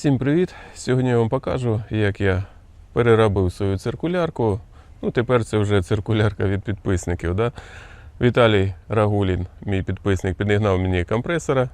Всім привіт! Сьогодні я вам покажу, як я переробив свою циркулярку. Ну, тепер це вже циркулярка від підписників. Да? Віталій Рагулін, мій підписник, підігнав мені компресора.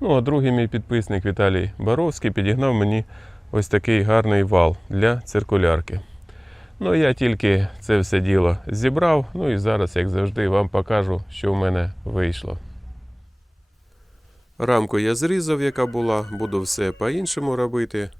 Ну, а другий мій підписник Віталій Боровський підігнав мені ось такий гарний вал для циркулярки. Ну, я тільки це все діло зібрав. Ну і зараз, як завжди, вам покажу, що в мене вийшло. Рамку я зрізав, яка була, буду все по-іншому робити.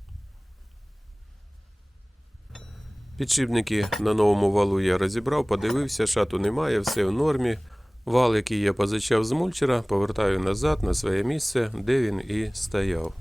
Підшипники на новому валу я розібрав, подивився, шату немає, все в нормі. Вал, який я позичав з мульчера, повертаю назад на своє місце, де він і стояв.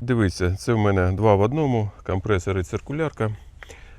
Дивіться, це в мене два в одному, компресор і циркулярка.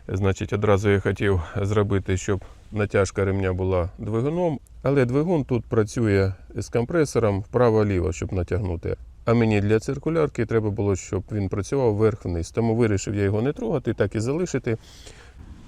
Значить, одразу я хотів зробити, щоб натяжка ремня була двигуном, але двигун тут працює з компресором вправо-ліво, щоб натягнути. А мені для циркулярки треба було, щоб він працював вверх-вниз. Тому вирішив я його не трогати, так і залишити.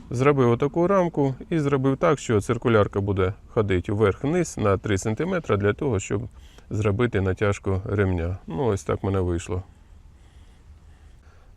Зробив отаку рамку і зробив так, що циркулярка буде ходити вверх-вниз на 3 см для того, щоб зробити натяжку ремня. Ну, ось так мене вийшло.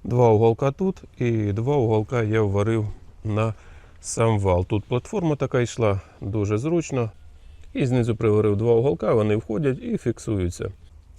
Два уголка тут і два уголка я вварив на сам вал. Тут платформа така йшла дуже зручно. І знизу приварив два уголка, вони входять і фіксуються.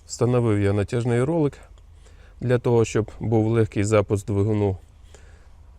Встановив я натяжний ролик для того, щоб був легкий запуск двигуну.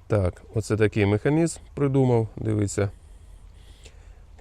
Так, оце такий механізм придумав, дивіться.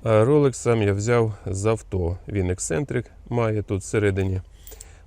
А ролик сам я взяв з авто. Він ексцентрик має тут всередині.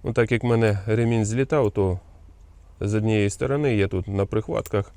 Ну, так як в мене ремінь злітав, то з однієї сторони я тут на прихватках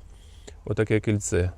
отаке кільце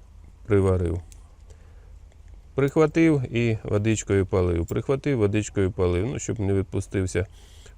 приварив. Прихватив і водичкою палив. Прихватив, водичкою палив, ну, щоб не відпустився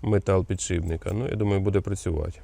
метал підшипника. Ну, я думаю, буде працювати.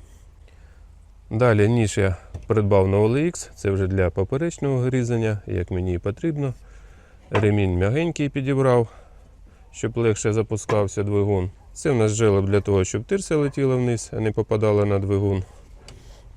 Далі ніж я придбав на OLX, це вже для поперечного грізання, як мені і потрібно. Ремінь м'ягенький підібрав, щоб легше запускався двигун. Це в нас желоб для того, щоб тирса летіла вниз, а не попадала на двигун.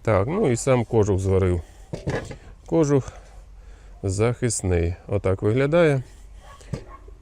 Так, ну і сам кожух зварив. Кожух захисний. Отак виглядає.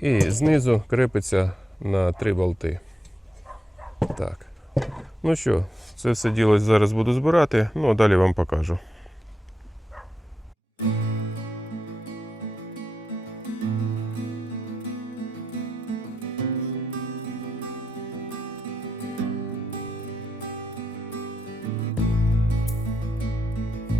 І знизу крепиться на три болти. Так. Ну що, це все діло зараз буду збирати, ну а далі вам покажу.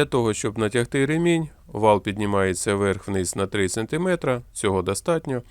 Для того, щоб натягти ремінь, вал піднімається вверх-вниз на 3 см, цього достатньо.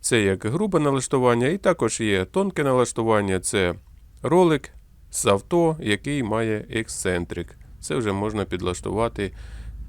Це як грубе налаштування, і також є тонке налаштування це ролик з авто, який має ексцентрик. Це вже можна підлаштувати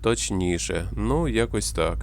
точніше. Ну, якось так.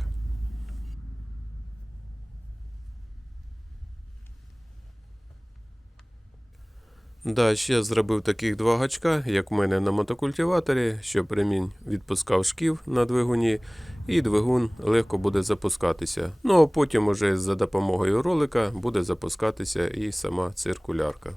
Да, ще зробив таких два гачка, як в мене на мотокультиваторі, щоб ремінь відпускав шків на двигуні, і двигун легко буде запускатися. Ну а потім уже за допомогою ролика буде запускатися і сама циркулярка.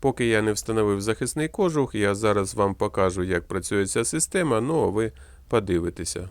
Поки я не встановив захисний кожух, я зараз вам покажу, як працює ця система, ну а ви подивитеся.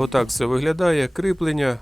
Отак все виглядає. Кріплення.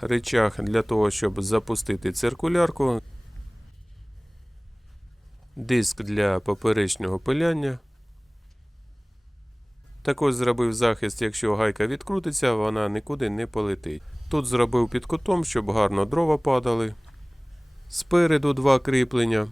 Речах для того, щоб запустити циркулярку. Диск для поперечного пиляння. Також зробив захист, якщо гайка відкрутиться, вона нікуди не полетить. Тут зробив під кутом, щоб гарно дрова падали. Спереду два кріплення.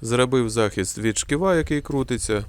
Зробив захист від шківа, який крутиться.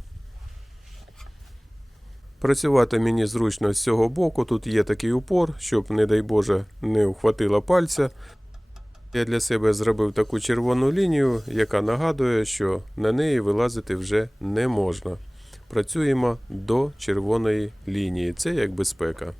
Працювати мені зручно з цього боку. Тут є такий упор, щоб, не дай Боже, не ухватила пальця. Я для себе зробив таку червону лінію, яка нагадує, що на неї вилазити вже не можна. Працюємо до червоної лінії. Це як безпека.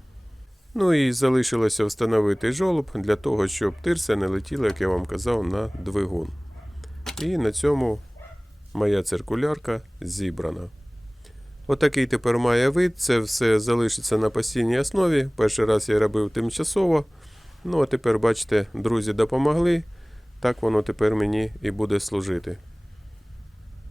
Ну і залишилося встановити жолоб для того, щоб тирса не летіла, як я вам казав, на двигун. І на цьому моя циркулярка зібрана. Отакий тепер має вид. Це все залишиться на постійній основі. Перший раз я робив тимчасово. Ну, а тепер, бачите, друзі допомогли. Так воно тепер мені і буде служити.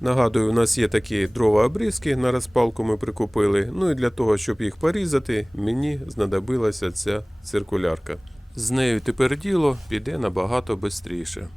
Нагадую, у нас є такі дрова обрізки на розпалку ми прикупили. Ну і для того, щоб їх порізати, мені знадобилася ця циркулярка. З нею тепер діло піде набагато швидше.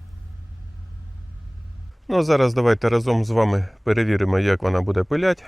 Ну, а зараз давайте разом з вами перевіримо, як вона буде пилять.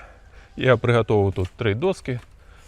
Я приготував тут три доски: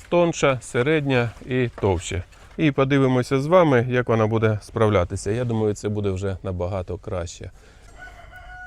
тонша, середня і товща. І подивимося з вами, як вона буде справлятися. Я думаю, це буде вже набагато краще,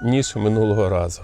ніж минулого разу.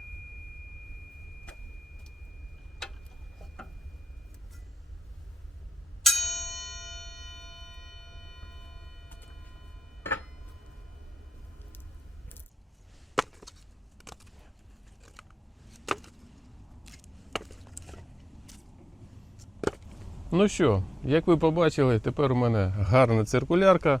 Ну що, як ви побачили, тепер у мене гарна циркулярка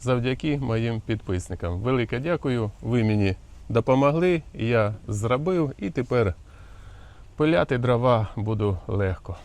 завдяки моїм підписникам. Велике дякую. Ви мені допомогли, я зробив і тепер Пиляти дрова буду легко.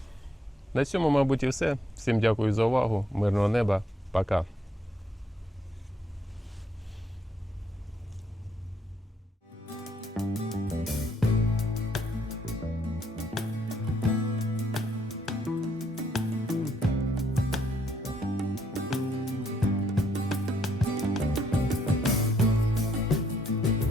На цьому, мабуть, і все. Всім дякую за увагу. Мирного неба. Пока.